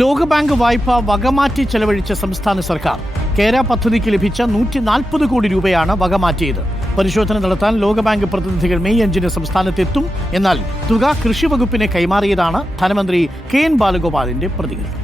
ലോകബാങ്ക് വായ്പ വകമാറ്റി ചെലവഴിച്ച സംസ്ഥാന സർക്കാർ. കേര പദ്ധതിക്ക് ലഭിച്ച നൂറ്റി നാൽപ്പത് കോടി രൂപയാണ് വകമാറ്റിയത്. പരിശോധന നടത്താൻ ലോകബാങ്ക് പ്രതിനിധികൾ മെയ് അഞ്ചിന് സംസ്ഥാനത്തെത്തും. എന്നാൽ തുക കൃഷി വകുപ്പിനെ കൈമാറിയതാണ് ധനമന്ത്രി കെ എൻ ബാലഗോപാലിന്റെ പ്രതികരണം.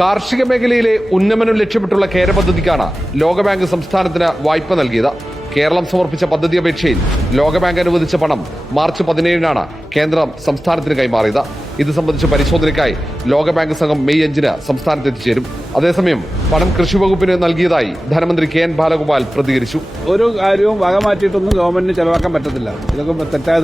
കാർഷിക മേഖലയിലെ ഉന്നമനം ലക്ഷ്യമിട്ടുള്ള കേര പദ്ധതിക്കാണ് ലോകബാങ്ക് സംസ്ഥാനത്തിന് വായ്പ നൽകിയത്. കേരളം സമർപ്പിച്ച പദ്ധതി അപേക്ഷയിൽ ലോകബാങ്ക് അനുവദിച്ച പണം മാർച്ച് പതിനേഴിനാണ് കേന്ദ്രം സംസ്ഥാനത്തിന് കൈമാറിയത്. ഇത് സംബന്ധിച്ച പരിശോധനയ്ക്കായി ലോകബാങ്ക് സംഘം മെയ് അഞ്ചിന് സംസ്ഥാനത്ത് എത്തിച്ചേരും അതേസമയം പണം കൃഷി വകുപ്പിന് നൽകിയതായി ധനമന്ത്രി കെ എൻ ബാലഗോപാൽ പ്രതികരിച്ചു. ഒരു കാര്യവും വക മാറ്റിയിട്ടൊന്നും ഗവൺമെന്റിന് ചെലവാക്കാൻ പറ്റത്തില്ല. ഇതൊക്കെ തെറ്റായ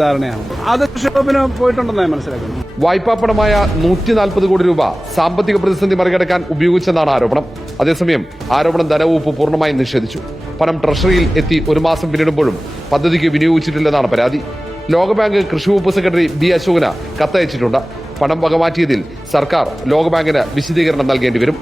ധാരണയാണ്. അത് കൃഷി വകുപ്പിന് പോയിട്ടുണ്ടെന്നാണ് മനസ്സിലാക്കുന്നത് വായ്പാ പണമായ നൂറ്റി നാൽപ്പത് കോടി രൂപ സാമ്പത്തിക പ്രതിസന്ധി മറികടക്കാൻ ഉപയോഗിച്ചെന്നാണ് ആരോപണം. അതേസമയം ആരോപണം ധനവകുപ്പ് പൂർണമായും നിഷേധിച്ചു. പണം ട്രഷറിയിൽ എത്തി ഒരു മാസം പിന്നിടുമ്പോഴും പദ്ധതിക്ക് വിനിയോഗിച്ചിട്ടില്ലെന്നാണ് പരാതി. ലോകബാങ്ക് കൃഷി വകുപ്പ് സെക്രട്ടറി ബി അശോകന് കത്തയച്ചിട്ടുണ്ട്. പണം വകമാറ്റിയതിൽ സർക്കാർ ലോകബാങ്കിന് വിശദീകരണം നൽകേണ്ടി വരും.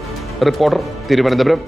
റിപ്പോർട്ടർ തിരുവനന്തപുരം.